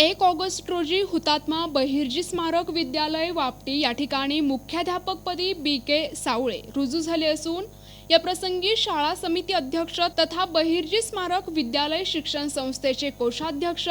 एक ऑगस्ट रोजी हुतात्मा बहिर्जी स्मारक विद्यालय वापटी या ठिकाणी मुख्याध्यापकपदी बी के सावळे रुजू झाले असून या प्रसंगी शाळा समिती अध्यक्ष तथा बहिर्जी स्मारक विद्यालय शिक्षण संस्थेचे कोषाध्यक्ष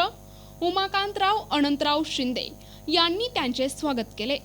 उमाकांतराव अनंतराव शिंदे यांनी त्यांचे स्वागत केले.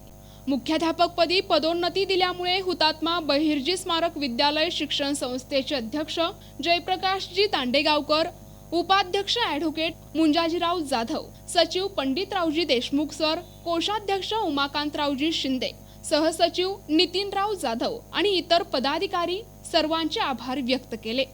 मुख्याध्यापकपदी पदोन्नती दिल्यामुळे हुतात्मा बहिर्जी स्मारक विद्यालय शिक्षण संस्थेचे अध्यक्ष जयप्रकाशजी तांडेगावकर उपाध्यक्ष ॲडव्होकेट मुंजाजीराव जाधव सचिव पंडितरावजी देशमुख सर कोषाध्यक्ष उमाकांतरावजी शिंदे सहसचिव नितीनराव जाधव आणि इतर पदाधिकारी सर्वांचे आभार व्यक्त केले.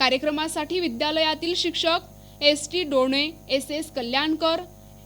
कार्यक्रमासाठी विद्यालयातील शिक्षक S T Done S S Kalyankar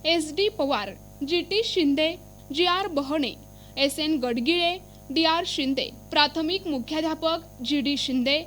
S D Pawar G T Shinde G R Bahne S N Gadgile D R Shinde प्राथमिक मुख्याध्यापक G D Shinde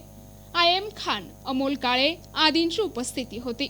I M Khan Amol Kale आदींची उपस्थिती होती.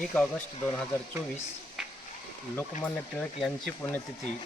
एक ऑगस्ट दोन हजार चोवीस लोकमान्य टिळक यांची पुण्यतिथी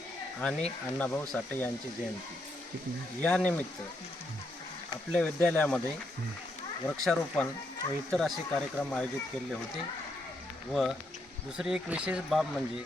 आणि अण्णाभाऊ साठे यांची जयंती. या निमित्त आपल्या विद्यालयामध्ये वृक्षारोपण व इतर असे कार्यक्रम आयोजित केले होते व दुसरी एक विशेष बाब म्हणजे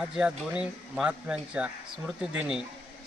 आज या दोन्ही महात्म्यांच्या स्मृतिदिनी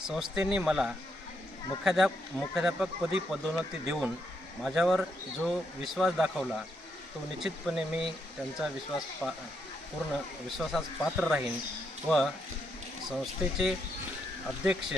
संस्थेने मला मुख्याध्याप मुख्याध्यापकपदी पदोन्नती देऊन माझ्यावर जो विश्वास दाखवला तो निश्चितपणे मी त्यांचा विश्वास पा पूर्ण विश्वासास पात्र राहीन व संस्थेचे अध्यक्ष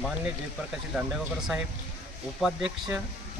मान्य जयप्रकाश दांडेगावकर साहेब उपाध्यक्ष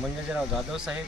मंजूराव जाधव साहेब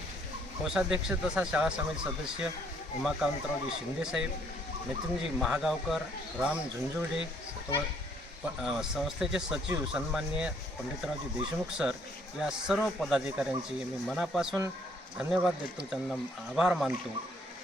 कोषाध्यक्ष तथा शाळा समिती सदस्य उमाकांतरावजी शिंदे साहेब नितीनजी महागावकर राम झुंझुर्डे व संस्थेचे सचिव सन्माननीय पंडितरावजी देशमुख सर या सर्व पदाधिकाऱ्यांची मी मनापासून धन्यवाद देतो त्यांना आभार मानतो.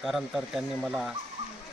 कारण तर त्यांनी मला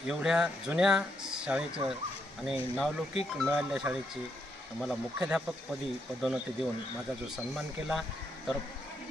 एवढ्या जुन्या शाळेचं आणि नावलौकिक मिळालेल्या शाळेची मला मुख्याध्यापकपदी पदोन्नती देऊन माझा जो सन्मान केला तर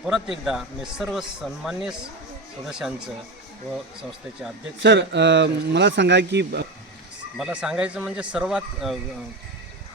परत एकदा मी सर्व सन्मान्य सदस्यांचं व संस्थेचे अध्यक्ष सर मला सांगा की मला सांगायचं म्हणजे सर्वात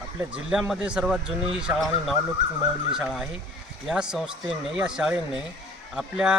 आपल्या जिल्ह्यामध्ये सर्वात जुनी ही शाळा आणि नावलौकिक मिळवलेली शाळा आहे. या संस्थेने या शाळेने आपल्या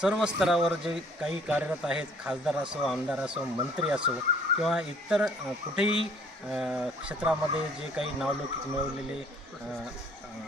सर्व स्तरावर जे काही कार्यरत आहेत खासदार असो आमदार असो मंत्री असो किंवा इतर कुठेही क्षेत्रामध्ये जे काही नावलौकिक मिळवलेले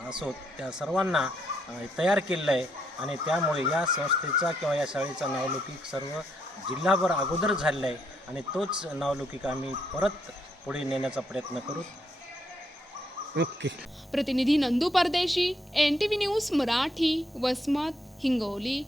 असो त्या सर्वांना तयार केलेलं आहे आणि त्यामुळे या संस्थेचा किंवा या शाळेचा नावलौकिक सर्व जिल्हाभर अगोदर झालेला आहे आणि तोच नावलौकिक आम्ही परत पुढे नेण्याचा प्रयत्न करू. ओके. प्रतिनिधी Nandu Pardeshi N T V news Marathi Vasmat Hingoli.